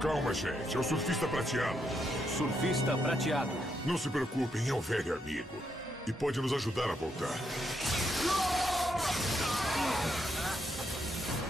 Calma, gente. É o surfista prateado. Surfista prateado. Não se preocupem, é um velho amigo. E pode nos ajudar a voltar.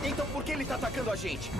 Então por que ele tá atacando a gente?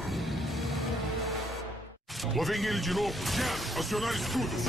Lá vem ele de novo. Jen, acionar escudos.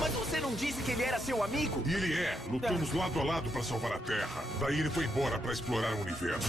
Mas você não disse que ele era seu amigo? E ele é. Lutamos lado a lado para salvar a Terra. Daí ele foi embora para explorar o universo.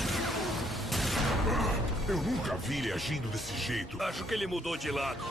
Eu nunca vi ele agindo desse jeito. Acho que ele mudou de lado.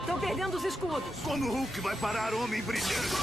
Estão perdendo os escudos. Quando o Hulk vai parar Homem Brilhante?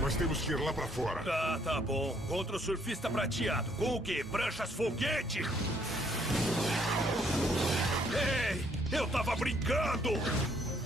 Mas temos que ir lá pra fora. Tá, tá bom. Contra o surfista prateado. Com o quê? Pranchas foguete? Ei! Eu tava brincando!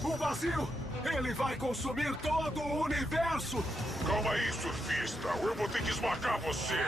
O vazio! Ele vai consumir todo o universo! Calma aí, surfista. Eu vou ter que esmagar você.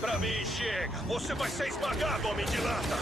Pra mim, chega! Você vai ser esmagado, Homem de Lata!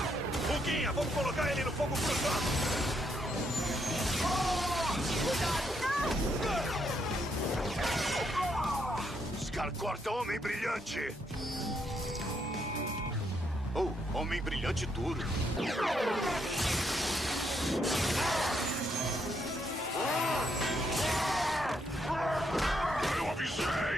Ruguinha, vamos colocar ele no fogo cruzado! Scar corta Homem Brilhante! Oh, Homem Brilhante duro.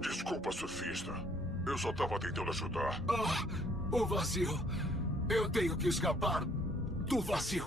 Desculpa, surfista. Eu só tava tentando ajudar. Ah, o vazio! Eu tenho que escapar do vazio!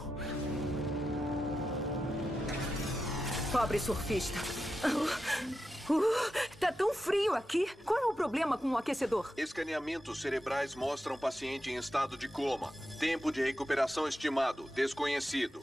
Pobre surfista. Uh, uh, tá tão frio aqui. Qual é o problema com o aquecedor? Escaneamentos cerebrais mostram paciente em estado de coma. Tempo de recuperação estimado, desconhecido.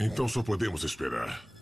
Então só podemos esperar.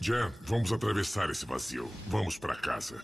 Jan, vamos atravessar esse vazio. Vamos pra casa.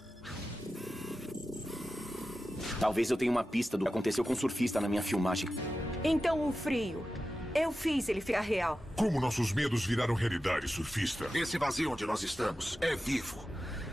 Talvez eu tenha uma pista do que aconteceu com o surfista na minha filmagem. Então o frio. Eu fiz ele ficar real. Como nossos medos viraram realidade, surfista? Esse vazio onde nós estamos é vivo.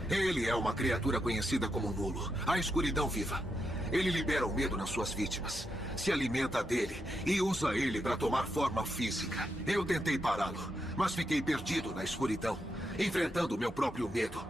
Ele é uma criatura conhecida como nulo, a escuridão viva. Ele libera o medo nas suas vítimas, se alimenta dele e usa ele para tomar forma física. Eu tentei pará-lo, mas fiquei perdido na escuridão, enfrentando o meu próprio medo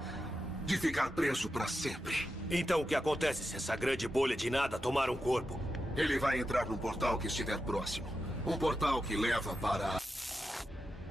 de ficar preso para sempre. Então o que acontece se essa grande bolha de nada tomar um corpo? Ele vai entrar num portal que estiver próximo. Um portal que leva para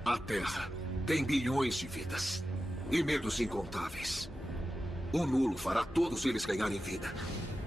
a Terra. Tem bilhões de vidas e medos incontáveis. O nulo fará todos eles ganharem vida.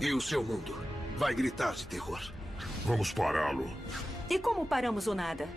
E o seu mundo vai gritar de terror. Vamos pará-lo. E como paramos o nada?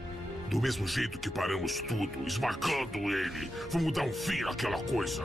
Do mesmo jeito que paramos tudo, esmagando ele, vamos dar um fim àquela coisa.